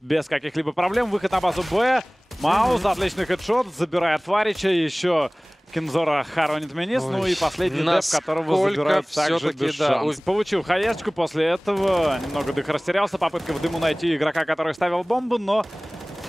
без каких-либо проблем. Выход на базу Б. Маус, отличный хедшот, забирает Фарича, еще Кинзора хоронит Минис, ну Ой, и последний деп, которого забирает также без да, шанс. Получил хаешечку, после этого немного дых растерялся, попытка в дыму найти игрока, который ставил бомбу, но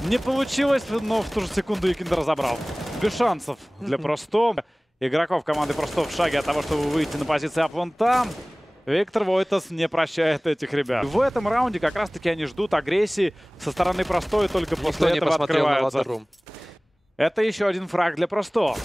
не получилось, но в ту же секунду Икиндер разобрал. Без шансов для Просто. Игроков команды Просто в шаге от того, чтобы выйти на позиции Апванта. Виктор Войтас не прощает этих ребят. В этом раунде как раз-таки они ждут агрессии со стороны Простой, только Никто после этого открываются. Это еще один фраг для Просто.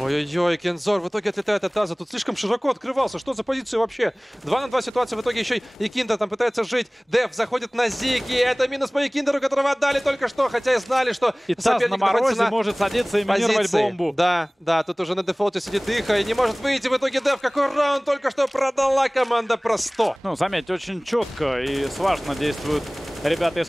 Ой-ой-ой, Кензор в итоге отлетает от таза. Тут слишком широко открывался. Что за позиция вообще? Два на два ситуация. В итоге еще и Киндер там пытается жить. Дев заходит на Зики. Это минус по Киндеру, которого отдали только что. Хотя и знали, что И Таз на морозе на может садиться и минировать бомбу. Да, да, тут уже на дефолте сидит Иха и не может выйти. В итоге Дев какой раунд только что продала команда просто. Ну, заметьте, очень четко и слаженно действуют ребята из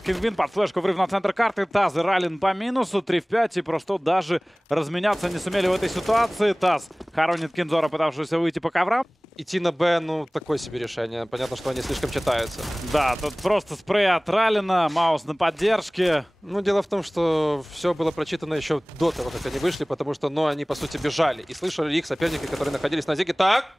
Кингвин. Под флешку врыв на центр карты. Таз и Ралин по минусу. 3 в 5. И просто даже разменяться не сумели в этой ситуации. Таз хоронит Кинзора, пытавшегося выйти по коврам. Идти на Б, ну, такое себе решение. Понятно, что они слишком читаются. Да, тут просто спрей от Ралина. Маус на поддержке. Ну, дело в том, что все было прочитано еще до того, как они вышли, потому что, ну, они, по сути, бежали. И слышали их соперники, которые находились на Зиге. Так,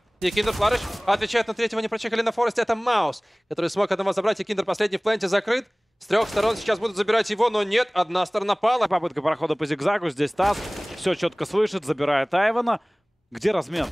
и Киндер отвечает на третьего, не прочекали на Форесте. Это Маус, который смог одного забрать, и Киндер последний в пленте закрыт. С трех сторон сейчас будут забирать его, но нет, одна сторона пала. Попытка прохода по зигзагу. Здесь Таз все четко слышит. Забирает Айвана. Где размен?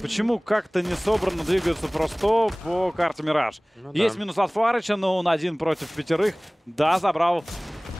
Почему как-то не собрано двигаются просто по карте Мираж? Ну да. Есть минус от Фарыча, но он один против пятерых. Да, забрал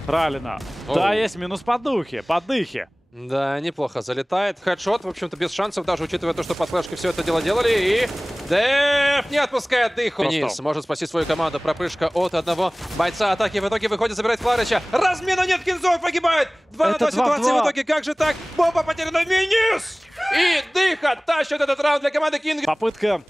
Ралина. Да, Оу. есть минус по духе, по дыхе. Да, неплохо залетает. Хедшот, в общем-то, без шансов, даже учитывая то, что под флешкой все это дело делали. И Дэф не отпускает дыху. Просто. Низ может спасти свою команду. Пропышка от одного бойца атаки. В итоге выходит забирать Фларыча. Размена нет, Кинзор погибает. Два на Это два ситуации. 2-2. В итоге как же так? Бомба потеряна. Минис! И дыха тащит этот раунд для команды Кинг. Попытка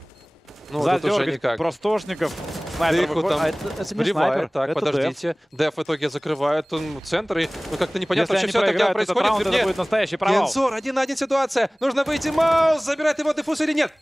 Ну, задергать никак. простошников. Снайпер выходит. там А это, это не Вливает. снайпер, Так, это подождите. Деф в итоге закрывает он центр. И ну, как-то непонятно, Если вообще они все это этот происходит. раунд, это Вернее, будет настоящий провал. Кензор, один на один ситуация. Нужно выйти. Маус забирает его дефус или нет?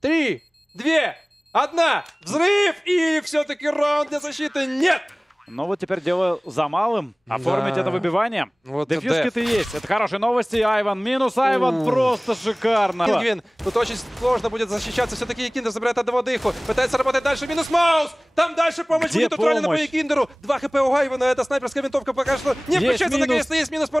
Три, две, одна. Взрыв. И все-таки раунд для защиты нет. Но вот теперь дело за малым. Оформить Да. это выбивание. Вот defuse kit ы есть. Это хорошие новости. Айван минус. Айван просто шикарно. Кингвин. Тут очень сложно будет защищаться. Все-таки Киндер забирает одного дыху. Пытается работать дальше. Минус Маус. Там дальше помощь Где будет утронена по помощь? Киндеру. Два хп у Айвана. Это снайперская винтовка пока что не Есть включается. Наконец-то есть минус по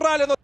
Ралину.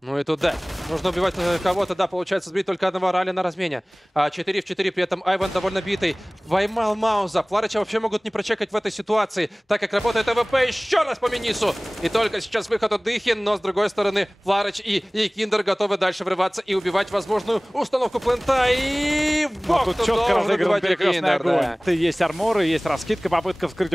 Ну и тут да. Нужно убивать э, кого-то, да, получается сбить только одного Ралли на размене. А 4 в 4, при этом Айван довольно битый. Ваймал Мауза. Фларыча вообще могут не прочекать в этой ситуации, так как работает АВП еще раз по Минису. И только сейчас выход от Дыхин, но с другой стороны Фларыч и, и Киндер готовы дальше врываться и убивать возможную установку plant а. И Ну, бог, тут четко разыгран перекрестный Киндер, огонь. да. Есть арморы, есть раскидка, попытка вскрыть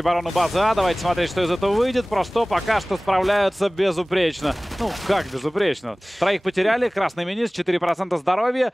оборону базы А. Давайте смотреть, что из этого выйдет. Просто пока что справляются безупречно. Ну, как безупречно? Троих потеряли, красный минис, 4% здоровья.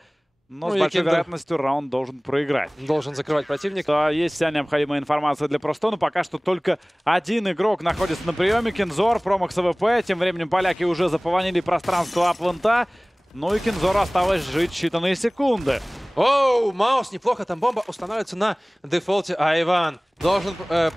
Но Ну с большой Киндер. вероятностью раунд должен проиграть. Должен закрывать противника. Да, есть вся необходимая информация для Просто, но пока что только один игрок находится на приеме. Кинзор, промах с АВП. Тем временем поляки уже заполонили пространство A plant а. Ну и Кинзору осталось жить считанные секунды. Оу, Маус, неплохо, там бомба устанавливается на дефолте, а Иван должен э,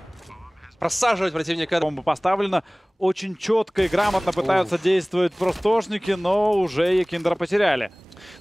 просаживать противника. Бомба поставлена. Очень четко и грамотно пытаются действовать простошники, но уже Якиндера потеряли.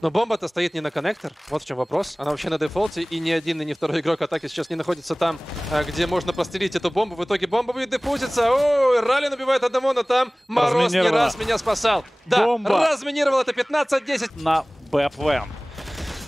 Но бомба-то стоит не на коннектор, вот в чем вопрос. Она вообще на дефолте, и ни один, и ни второй игрок атаки сейчас не находится там, э, где можно прострелить эту бомбу. В итоге бомба будет дефузиться. Ой, Ралли набивает одного, но там Мороз не раз меня спасал. Да, разминировал это 15-10. На Бэпвен.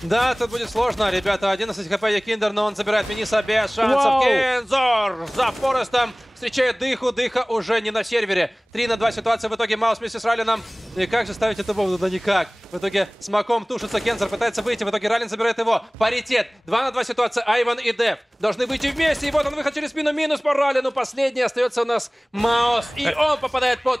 Да, тут будет сложно, ребята. 11 хп Якиндер, но он забирает Миниса без шансов. Вау. Кензор за Форестом встречает Дыху. Дыха уже не на сервере. 3 на 2 ситуация. В итоге Маус вместе с Раллином. И как же ставить эту бомбу? Да никак. В итоге с Маком тушится Кензор, пытается выйти. В итоге Раллин забирает его. Паритет. 2 на 2 ситуация. Айван и Дев должны выйти вместе. И вот он выход через спину. Минус по Раллину. Последний остается у нас Маус. И он попадает под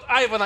Айвана.